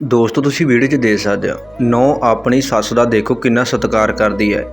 ਦੋਸਤੋ, ਤੁਸੀਂ ਵੀਡੀਓ 'ਚ ਦੇਖ ਸਕਦੇ ਹੋ। ਨੌ ਆਪਣੀ ਸੱਸ ਦਾ ਦੇਖੋ ਕਿੰਨਾ ਸਤਿਕਾਰ ਕਰਦੀ ਹੈ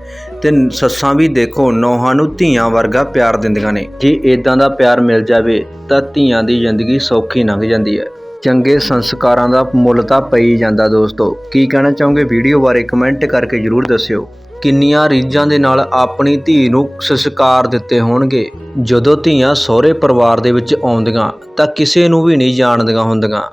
ਤੇ ਸੱਸਾਂ ਵੀ ਦੇਖੋ ਨੌਹਾਂ ਨੂੰ ਧੀਆਂ ਵਰਗਾ ਪਿਆਰ ਦਿੰਦੀਆਂ ਨੇ। ਜੇ ਇਦਾਂ ਦਾ ਪਿਆਰ ਮਿਲ ਜਾਵੇ ਤਾਂ ਧੀਆਂ ਦੀ ਜ਼ਿੰਦਗੀ ਸੌਖੀ ਲੰਘ ਜਾਂਦੀ ਹੈ। ਚੰਗੇ ਸੰਸਕਾਰਾਂ ਦਾ ਮੁੱਲ ਤਾਂ ਪਈ ਜਾਂਦਾ ਦੋਸਤੋ। ਕੀ ਕਹਿਣਾ ਚਾਹੋਗੇ? ਵੀਡੀਓ ਬਾਰੇ ਕਮੈਂਟ ਕਰਕੇ ਜਰੂਰ ਦੱਸਿਓ। ਕਿੰਨੀਆਂ ਰੀਝਾਂ ਦੇ ਨਾਲ ਆਪਣੀ ਧੀ ਨੂੰ ਸੰਸਕਾਰ ਦਿੱਤੇ ਹੋਣਗੇ। ਜਦੋਂ ਧੀਆਂ ਸਹੁਰੇ ਪਰਿਵਾਰ ਦੇ ਵਿੱਚ ਆਉਂਦੀਆਂ ਤਾਂ ਕਿਸੇ ਨੂੰ ਵੀ ਨਹੀਂ ਜਾਣਦੀਆਂ ਹੁੰਦੀਆਂ।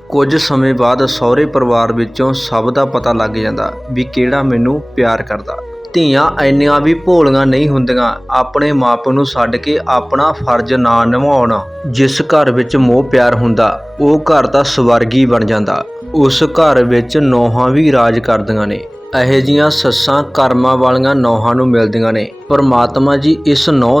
ਕੁਝ ਸਮੇਂ ਬਾਅਦ ਸਹੁਰੇ ਪਰਿਵਾਰ ਵਿੱਚੋਂ ਸਭ ਦਾ ਪਤਾ ਲੱਗ ਜਾਂਦਾ ਵੀ ਕਿਹੜਾ ਮੈਨੂੰ ਪਿਆਰ ਕਰਦਾ। ਧੀਆਂ ਇੰਨੀਆਂ ਵੀ ਭੋਲੀਆਂ ਨਹੀਂ ਹੁੰਦੀਆਂ। ਆਪਣੇ ਮਾਪਿਆਂ ਨੂੰ ਛੱਡ ਕੇ ਆਪਣਾ ਫਰਜ਼ ਨਾ ਨਿਭਾਉਣ, ਜਿਸ ਘਰ ਵਿੱਚ ਮੋਹ ਪਿਆਰ ਹੁੰਦਾ, ਉਹ ਘਰ ਤਾਂ ਸਵਰਗੀ ਬਣ ਜਾਂਦਾ। ਉਸ ਘਰ ਵਿੱਚ ਨੌਹਾਂ ਵੀ ਰਾਜ ਕਰਦੀਆਂ ਨੇ। ਇਹੋ ਜੀਆਂ ਸੱਸਾਂ ਕਰਮਾਂ ਵਾਲੀਆਂ ਨੌਹਾਂ ਨੂੰ ਮਿਲਦੀਆਂ ਨੇ। ਪਰਮਾਤਮਾ ਜੀ ਇਸ ਨੌ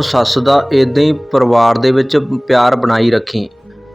ਸੱਸ ਦਾ ਇਦਾਂ ਹੀ ਪਰਿਵਾਰ ਦੇ ਵਿੱਚ ਪਿਆਰ ਬਣਾਈ ਰੱਖੀ।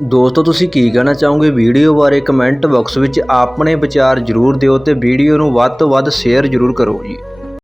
ਦੋਸਤੋ, ਤੁਸੀਂ ਕੀ ਕਹਿਣਾ ਚਾਹੋਗੇ? ਵੀਡੀਓ ਬਾਰੇ ਕਮੈਂਟ ਬਾਕਸ ਵਿੱਚ ਆਪਣੇ ਵਿਚਾਰ ਜ਼ਰੂਰ ਦਿਓ ਤੇ ਵੀਡੀਓ ਨੂੰ ਵੱਧ ਤੋਂ ਵੱਧ ਸ਼ੇਅਰ ਜ਼ਰੂਰ ਕਰੋ ਜੀ।